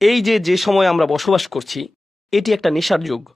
এই যে যে সময় আমরা বসবাস করছি, এটি একটা নেশার যুগ।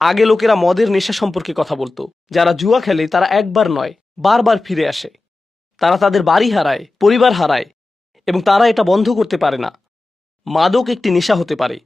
আগে লোকেরা মদের নেশা সম্পর্কে কথা বলতো। যারা জুয়া খেলে, তারা একবার নয়, বারবার ফিরে আসে। তারা তাদের বাড়ি হারায়, পরিবার হারায়, এবং তারা এটা বন্ধ করতে পারে না। মাদক একটি নেশা হতে পারে।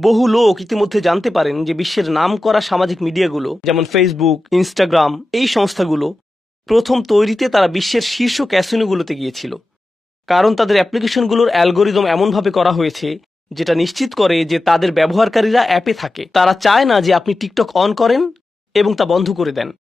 বহু লোক ইতিমধ্যে জানতে পারেন যে, বিশ্বের নাম করা সামাজিক মিডিয়াগুলো, যেমন ফেসবুক ইনস্টাগ্রাম এই সংস্থাগুলো, প্রথম তৈরিতে তারা বিশ্বের শীর্ষ ক্যাসিনোগুলোতে গিয়েছিল। কারণ তাদের অ্যাপ্লিকেশনগুলোর অ্যালগোরিদম এমনভাবে করা হয়েছে, যেটা নিশ্চিত করে যে তাদের ব্যবহারকারীরা অ্যাপে থাকে। তারা চায় না যে আপনি টিকটক অন করেন এবং তা বন্ধ করে দেন।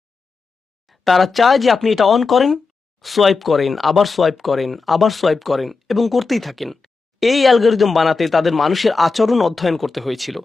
তারা চায় যে আপনি এটা অন করেন, সোয়াইপ করেন, আবার সোয়াইপ করেন, আবার সোয়াইপ করেন এবং করতেই থাকেন। এই অ্যালগোরিদম বানাতে তাদের মানুষের আচরণ অধ্যয়ন করতে হয়েছিল।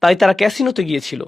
তাই তারা ক্যাসিনোতে গিয়েছিল।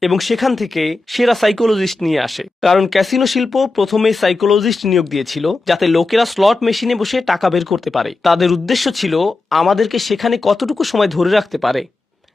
এবং সেখান থেকে সেরা সাইকোলজিস্ট নিয়ে আসে। কারণ ক্যাসিনো শিল্প প্রথমে সাইকোলজিস্ট নিয়োগ দিয়েছিল, যাতে লোকেরা স্লট মেশিনে বসে টাকা বের করতে পারে। তাদের উদ্দেশ্য ছিল, আমাদেরকে সেখানে কতটুকু সময় ধরে রাখতে পারে।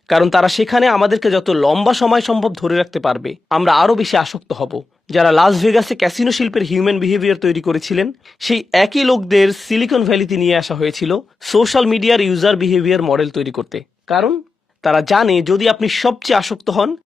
কারণ তারা সেখানে আমাদেরকে যত লম্বা সময় সম্ভব ধরে রাখতে পারবে। আমরা আরও বেশি আসক্ত হব। যারা লাস ভেগাসে ক্যাসিনো শিল্পের হিউম্যান বিহেভিয়ার তৈরি করেছিলেন, সেই একই লোকদের সিলিকন ভ্যালিতে নিয়ে আসা হয়েছিল সোশ্যাল মিডিয়ার ইউজার বিহেভিয়ার মডেল তৈরি করতে। কারণ তারা জানে, যদি আপনি সবচেয়ে আসক্ত হন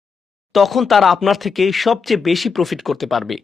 তখন তারা আপনার থেকে সবচেয়ে বেশি প্রফিট করতে পারবে।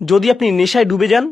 যদি আপনি নেশায় ডুবে যান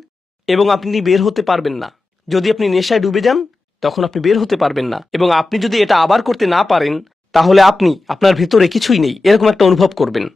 এবং আপনি বের হতে পারবেন না, যদি আপনি নেশায় ডুবে যান, তখন আপনি বের হতে পারবেন না এবং আপনি যদি এটা আবার করতে না পারেন, তাহলে আপনি আপনার ভেতরে কিছুই নেই, এরকম একটা অনুভব করবেন।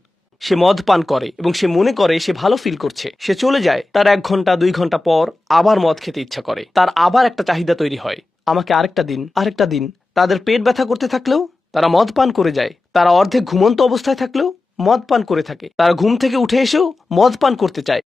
সে মদ পান করে এবং সে মনে করে সে ভালো ফিল করছে। সে চলে যায়, তার এক ঘণ্টা, দুই ঘণ্টা পর আবার মদ খেতে ইচ্ছা করে। তার আবার একটা চাহিদা তৈরি হয়, আমাকে আরেকটা দিন আরেকটা দিন। তাদের পেট ব্যথা করতে থাকলেও তারা মদ পান করে যায়। তারা অর্ধেক ঘুমন্ত অবস্থায় থাকলেও মদ পান করে থাকে। তারা ঘুম থেকে উঠে এসেও মদ পান করতে চায়।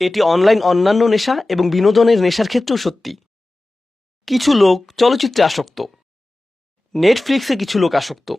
এটি অনলাইন অন্যান্য নেশা এবং বিনোদনের নেশার ক্ষেত্রেও সত্যি। কিছু লোক চলচ্চিত্রে আসক্ত। নেটফ্লিক্সে কিছু লোক আসক্ত।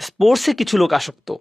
স্পোর্টসে কিছু লোক আসক্ত।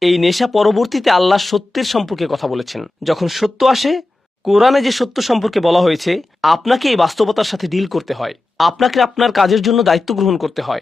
এই নেশা পরবর্তীতে আল্লাহ সত্যের সম্পর্কে কথা বলেছেন। যখন সত্য আসে, কোরআনে যে সত্য সম্পর্কে বলা হয়েছে, আপনাকে এই বাস্তবতার সাথে ডিল করতে হয়। আপনাকে আপনার কাজের জন্য দায়িত্ব গ্রহণ করতে হয়।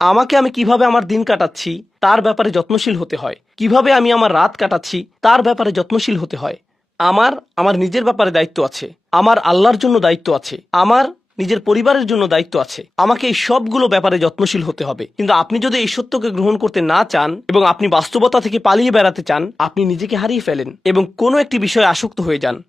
আমাকে আমি কীভাবে আমার দিন কাটাচ্ছি, তার ব্যাপারে যত্নশীল হতে হয়। কীভাবে আমি আমার রাত কাটাচ্ছি, তার ব্যাপারে যত্নশীল হতে হয়। আমার আমার নিজের ব্যাপারে দায়িত্ব আছে। আমার আল্লাহর জন্য দায়িত্ব আছে। আমার, নিজের পরিবারের জন্য দায়িত্ব আছে। আমাকে এই সবগুলো ব্যাপারে যত্নশীল হতে হবে। কিন্তু আপনি যদি এই সত্যকে গ্রহণ করতে না চান এবং আপনি বাস্তবতা থেকে পালিয়ে বেড়াতে চান, আপনি নিজেকে হারিয়ে ফেলেন এবং কোনো একটি বিষয়ে আসক্ত হয়ে যান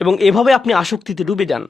এবং এভাবে আপনি আসক্তিতে ডুবে যান।